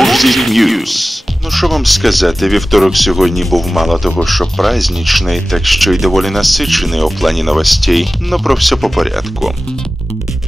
Music News. Ну що вам сказати, вівторок сьогодні був мало того, що праздничний, так що й доволі насичений у плані новостей, но про все по порядку.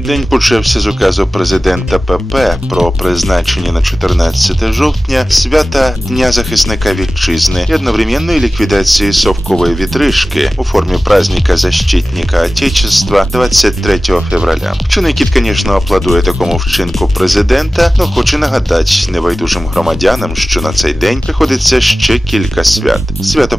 День почався з указу президента ПП про призначення на 14 жовтня свята Дня захисника вітчизни і одновременної ліквідації совкової відрижки у формі праздника защитника Отечества 23 февраля. Кіт, звісно, аплодує такому вчинку президента, але хоче нагадати небайдужим громадянам, що на цей день приходиться ще кілька свят: свято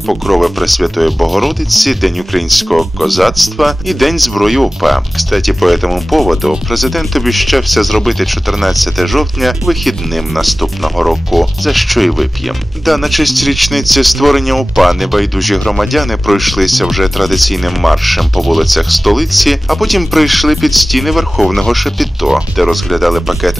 Покрови Пресвятої Богородиці, День українського козацтва і День зброї УПА. Кстати, по этому поводу президент обіщався зробити 14 жовтня вихідним наступного року, за що й вип'єм. Да, на честь річниці створення УПА небайдужі громадяни пройшлися вже традиційним маршем по вулицях столиці, а потім прийшли під стіни Верховного Шапіто, де розглядали пакет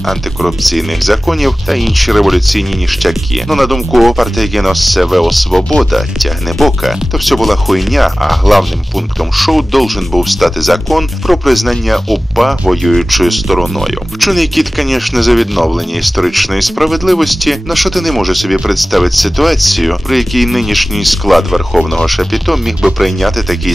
антикорупційних законів та інші революційні ніштяки. Ну на думку партії СВО Свобода тягне бока, то все була хуйня. А главним пунктом шоу должен був стати закон про признання УПА воюючою стороною. Вчений кіт, звісно, за відновлення історичної справедливості, на що ти не може собі представити ситуацію, при якій нинішній склад Верховного Шапіто міг би прийняти такий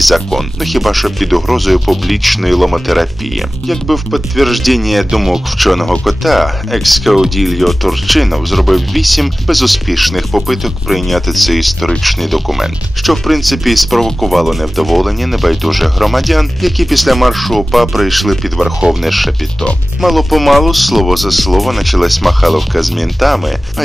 закон, ну хіба що під угрозою публічної ломотерапії. Якби в підтвердження думок вченого кота екскаудільо Турчинов зробив вісім безуспішних попиток прийняти цей історичний документ, що в принципі спровокувало невдоволення небайдужих громадян, які після маршу УПА прийшли під Верховне Шапіто. Мало помалу, слово за слово, почалась махаловка з мінтами, а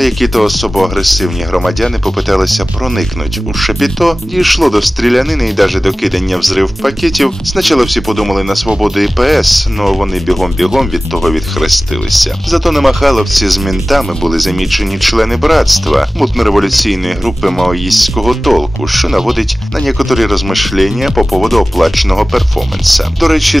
які то особо агресивні громадяни попиталися проникнуть у Шапіто, дійшло до стрілянини і навіть до кидання взрив пакетів. Спочатку всі подумали на свободу ІПС, але вони бігом-бігом від того відхрестилися. Зато на махаловці з мінтами були замічені члени братства, мутно-революційної групи маоїстського толку, що наводить на некоторі розмишлення по поводу оплаченого перформанса. До речі,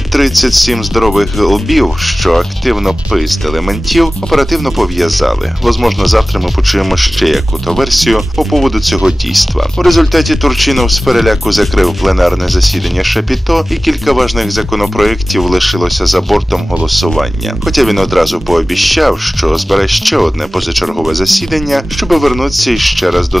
37 здорових голубів, що активно пиздили ментів, оперативно пов'язали. Возможно, завтра ми почуємо ще яку-то версію по поводу цього дійства. У результаті Турчинов з переляку закрив пленарне засідання Шапіто, і кілька важних законопроєктів лишилося за бортом голосування. Хоча він одразу пообіщав, що збере ще одне позачергове засідання, щоб вернутися ще раз до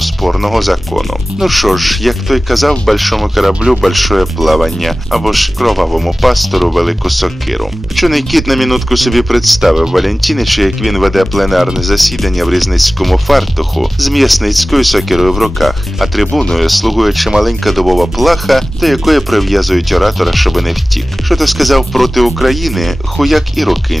спорного закону. Ну що ж, як той казав, большому кораблю большое плавання або ж кровавому пастору велику сокиру. Вчений кіт на минутку собі представив Валентінича, як він веде пленарне засідання в різницькому фартуху з м'ясницькою сокирою в руках, а трибуною слугує чималенька добова плаха, до якої прив'язують оратора, щоби не втік. Що ти сказав проти України, хуяк і руки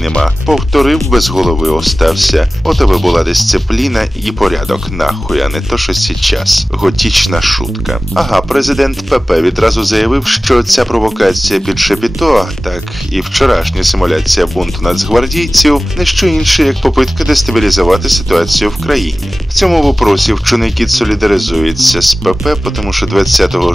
нема. Повторив без голови остався. От аби була дисципліна і порядок нахуй, а не то що сейчас. Готічна шутка. Ага, президент ПП відразу заявив, що ця провокація під Шепіто, так і вчорашня симуляція бунту нацгвардійців, не що інше, як попитка дестабілізувати ситуацію в країні. В цьому вопросі вчений кіт солідаризується з ПП, тому що 20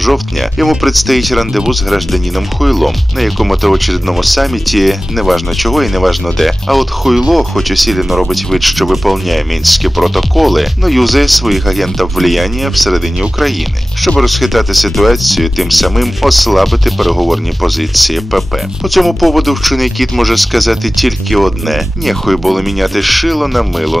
жовтня йому предстоїть рандеву з гражданином Хуйлом, на якому то очередному саміті неважно чого і неважно де. А от Хуйло, хоч усілено робить вид, що виповняє мінські протоколи, но юзає своїх агентів влияння всередині України, щоб розхитати ситуацію, тим самим ослабити переговорні позиції ПП. По цьому поводу вчений кіт може сказати тільки одне: нехуй було міняти шило на мило,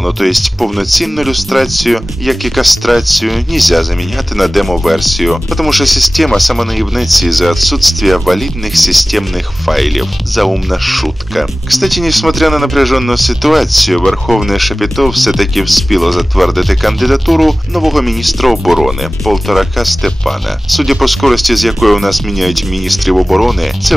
ну то есть повноцінну ілюстрацію, як і кастрацію, нельзя заміняти на демо-версію, тому що система самонаїбнеться из-за отсутствия валидных системных файлів. Заумна шутка. Кстати, несмотря на напряженну ситуацію, Верховне Шапіто все-таки вспіло затвердити кандидатуру нового міністра оборони Полторака Степана. Судя по скорості, з якою у нас міняють міністрів оборони, це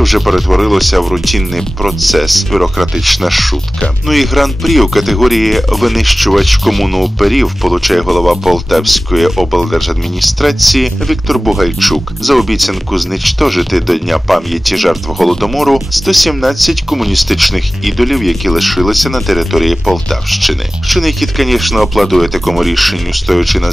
вже перетворилося в рутинний процес, бюрократична шутка. Ну і гран-прі у категорії винищувач комуну оперів получає голова Полтавської облдержадміністрації Віктор Бугайчук за обіцянку знищити до дня пам'яті жертв голодомору 117 комуністичних ідолів, які лишилися на території Полтавщини. Вчений кіт, звісно, аплодує такому рішенню, стоячи на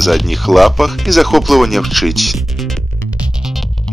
задніх лапах, і захоплювання вчить.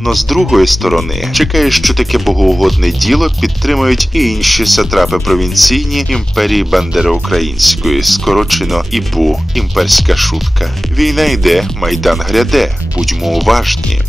Одно з другої сторони чекає, що таке богоугодне діло підтримують і інші сатрапи провінційні імперії Бандери Української, скорочено ІБУ, імперська шутка. Війна йде, майдан гряде, будьмо уважні.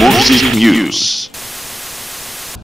Music News.